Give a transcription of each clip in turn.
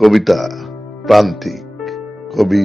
কবিতা প্রান্তিক কবি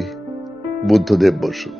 বুদ্ধদেব বসু।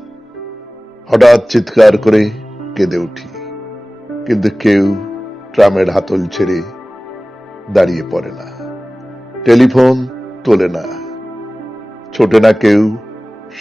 হঠাৎ চিৎকার করে কেঁদে উঠি, কিন্তু কেউ ট্রামের হাতল ছেড়ে দাঁড়িয়ে পড়ে না, টেলিফোন তোলে না, ছোটে না কেউ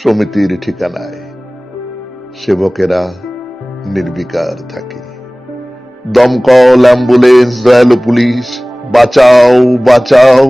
সমিতির ঠিকানায়, সেবকেরা নির্বিকার থাকে। দমকল, অ্যাম্বুলেন্স দয়ালু পুলিশ, বাঁচাও বাঁচাও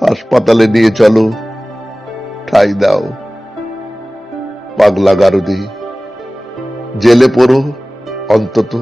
হাসপাতালে নিয়ে চলো। ঠাই দাও। পাগলা গারুদি, জেলে পড়ো অন্তত।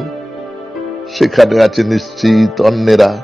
সেখানে আছে নিশ্চিত অন্যেরা।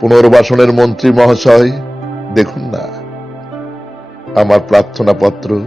পুনর্বাসনের মন্ত্রী মহাশয়, দেখুন না। আমার প্রার্থনা পত্র,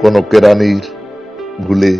কোন কেরানির ভুলে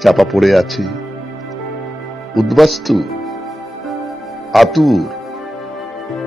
চাপা পড়ে আছি। উদ্বাস্তু, আতুর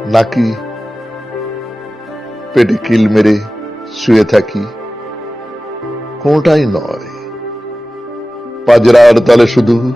নাকি পেটে কিল মেরে শুয়ে থাকি? কোনটাই নয়। পাজরার তলে শুধু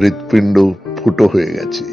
হৃৎপিণ্ড ফুটো হয়ে গেছে।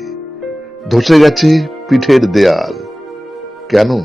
ধসে গেছে পিঠের দেয়াল। কেন?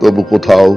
তবু কোথাও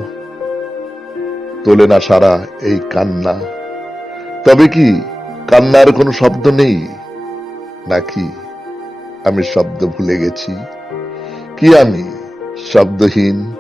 তোলে না সারা এই কান্না। তবে কি কান্নার কোনো শব্দ নেই? নাকি আমি শব্দ ভুলে গেছি? কি আমি? শব্দহীন,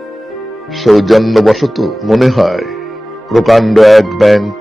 সৌজন্যবশত মনে হয় প্রকাণ্ড এক ব্যাংক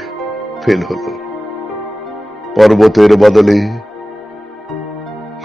ফেল হলো। পর্বতের বদলে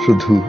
শুধু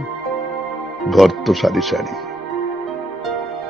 গর্ত সারি। সারি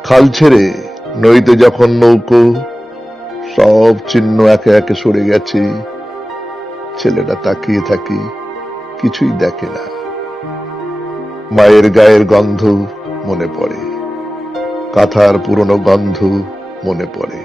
খাল ছেড়ে নইতে যখন নৌকো, সব চিহ্ন একে একে সরে গেছে। ছেলেটা তাকিয়ে থাকি, কিছুই দেখে না। মায়ের গায়ের গন্ধ মনে পড়ে। কাঁথার পুরনো গন্ধ মনে পড়ে।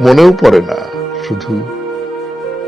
মনেও পড়ে না, শুধু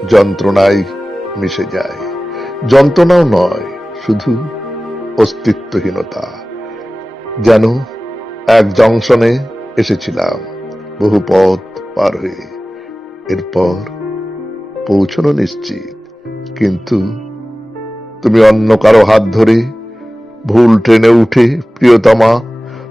যন্ত্রণায় মিশে যায়। যন্ত্রণাও নয়, শুধু অস্তিত্বহীনতা। যেন এক জংশনে এসেছিলাম, বহু পথ পার হয়ে। এরপর পৌঁছানো নিশ্চিত, কিন্তু তুমি অন্য কারও হাত ধরে ভুল ট্রেনে উঠে, প্রিয়তমা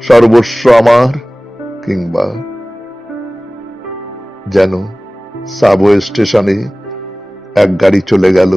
সর্বস্ব আমার কিংবা যেন সাবওয়ে স্টেশনে এক গাড়ি চলে গেল,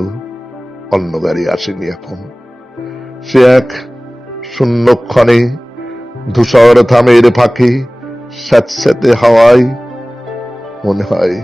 অন্য গাড়ি আসেনি এখন। সে এক শূন্যক্ষণে ধূসর থামের ফাঁকে স্যাঁতস্যাঁতে হাওয়ায়, মনে হয়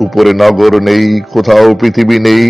উপরে নগর নেই, কোথাও পৃথিবী নেই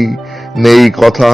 নেই কথা,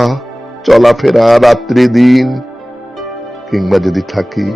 চলাফেরা রাত্রি দিন কিংবা যদি থাকি,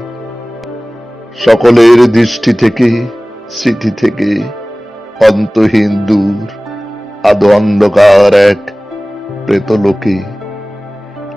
সকলের দৃষ্টি থেকে, স্মৃতি থেকে, অন্তহীন দূর, আদো অন্ধকার এক প্রেতলোকে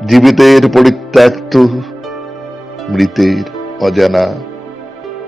জীবিতের পরিত্যক্ত, মৃতের অজানা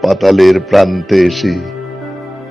পাতালের প্রান্তে এসে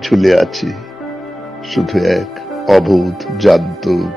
ঝুলে আছি, শুধু এক অবোধ জান্তব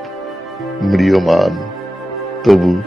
মৃয়মান তবু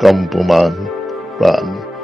কম্পমান। run.